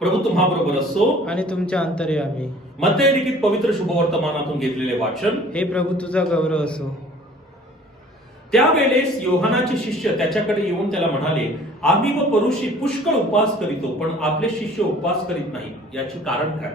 प्रभू तुम्हाबरोबर असो. आणि तुमच्या अंतर्यामी मध्ये लिखित पवित्र शुभवर्तमानातून घेतलेले वाचन. हे प्रभू तुझा गौरव असो. त्यावेळेस योहानाचे शिष्य त्याच्याकडे येऊन त्याला म्हणाले आम्ही व परुषी पुष्कळ उपवास करीतो पण आपले शिष्य उपवास करीत नाही. याचे कारण काय?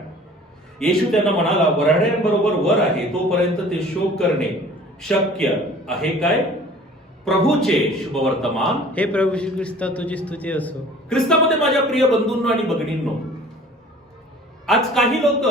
येशू त्यांना म्हणाला वराड्यांबरोबर वर आहे तोपर्यंत ते शोक करणे शक्य आहे काय? प्रभूचे शुभवर्तमान. हे प्रभू श्री ख्रिस्ता तुझी स्तुती असो. ख्रिस्तामध्ये माझ्या प्रिय बंधूंनो आणि भगिनींनो आज काही लोक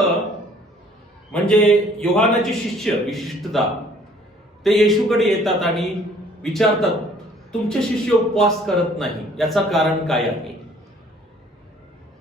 म्हणजे योहानाचे शिष्य विशिष्टता ते येशूकडे येतात आणि विचारतात तुमचे शिष्य उपवास करत नाही याचा कारण काय आहे?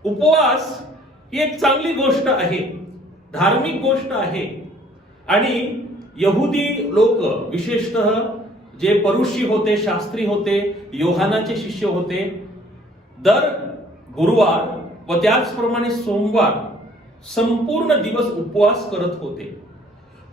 उपवास ही एक चांगली गोष्ट आहे धार्मिक गोष्ट आहे. आणि यहुदी लोक विशेषतः जे परुषी होते शास्त्री होते योहानाचे शिष्य होते दर गुरुवार व त्याचप्रमाणे सोमवार संपूर्ण दिवस उपवास करत होते.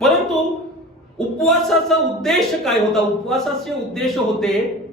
परंतु उपवासाचा उद्देश काय होता? उपवासाचे उद्देश होते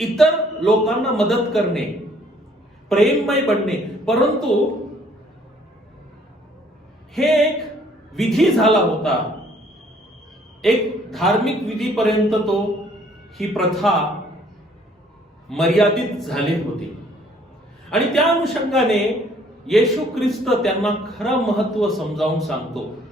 इतर लोकांना मदत करणे प्रेममय बनणे. परंतु हे एक विधी झाला होता. एक धार्मिक विधीपर्यंत तो ही प्रथा मर्यादित झाले होती. आणि त्या अनुषंगाने येशू ख्रिस्त त्यांना खरं महत्त्व समजावून सांगतो.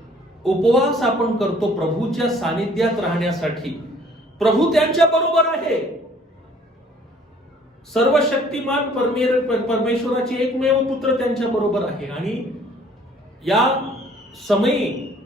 उपवास आपण करतो प्रभूच्या सानिध्यात राहण्यासाठी. प्रभू त्यांच्या बरोबर आहे. सर्व शक्तिमान परमे- परमेश्वराचे एकमेव पुत्र त्यांच्या बरोबर आहे. आणि या समयी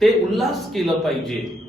ते उल्हास केलं पाहिजे.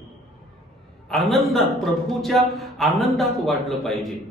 आनंदात प्रभूच्या आनंदात वाढलं पाहिजे.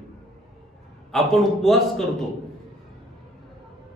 आपण उपवास करतो.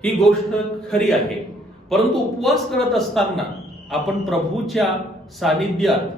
ही गोष्ट खरी आहे. परंतु उपवास करत असताना आपण प्रभूच्या सानिध्यात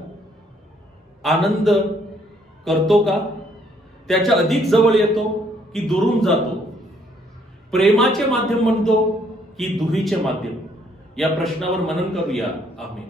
आनंद करतो का? त्याच्या अधिक जवळ येतो की दुरून जातो? प्रेमाचे माध्यम म्हणतो की दुहीचे माध्यम? या प्रश्नावर मनन करूया. आम्ही